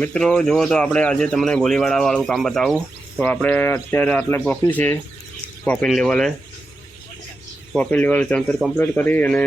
મિત્રો, જુઓ તો આપણે આજે તમને ગોલીવાળાવાળું કામ બતાવું. તો આપણે અત્યારે આટલે પહોંચ્યું છે પોપિન લેવલે. પોપિન લેવલે ચણતર કમ્પ્લીટ કરી અને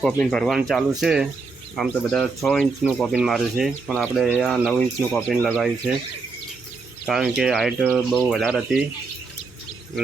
પોપિન ભરવાનું ચાલુ છે. આમ તો બધા છ ઇંચનું કોપિન માર્યું છે, પણ આપણે અહીંયા નવ ઇંચનું કોપિન લગાવ્યું છે. કારણ કે હાઇટ બહુ વધારે હતી.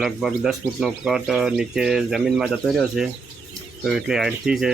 લગભગ દસ ફૂટનો કટ નીચે જમીનમાં જતો રહ્યો છે, તો એટલી હાઇટથી છે.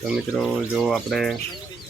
તો મિત્રો જો આપણે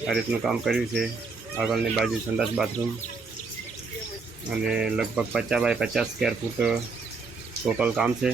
આ રીતનું કામ કર્યું છે. આગળની બાજુ સંડાસ બાથરૂમ અને લગભગ પચાસ બાય પચાસ સ્ક્વેર ફૂટ ટોટલ કામ છે.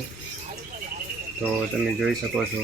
તો તમે જોઈ શકો છો.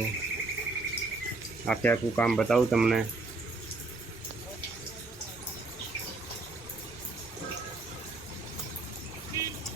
આખે આખું કામ બતાવું તમને.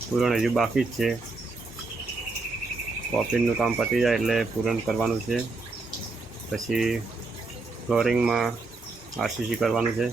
પૂરણ હજુ બાકી જ છે. કોફીનું કામ પતી જાય એટલે પૂરણ કરવાનું છે. પછી ફ્લોરિંગમાં આરસીસી કરવાનું છે.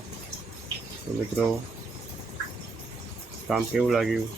તો મિત્રો કામ કેવું લાગ્યું?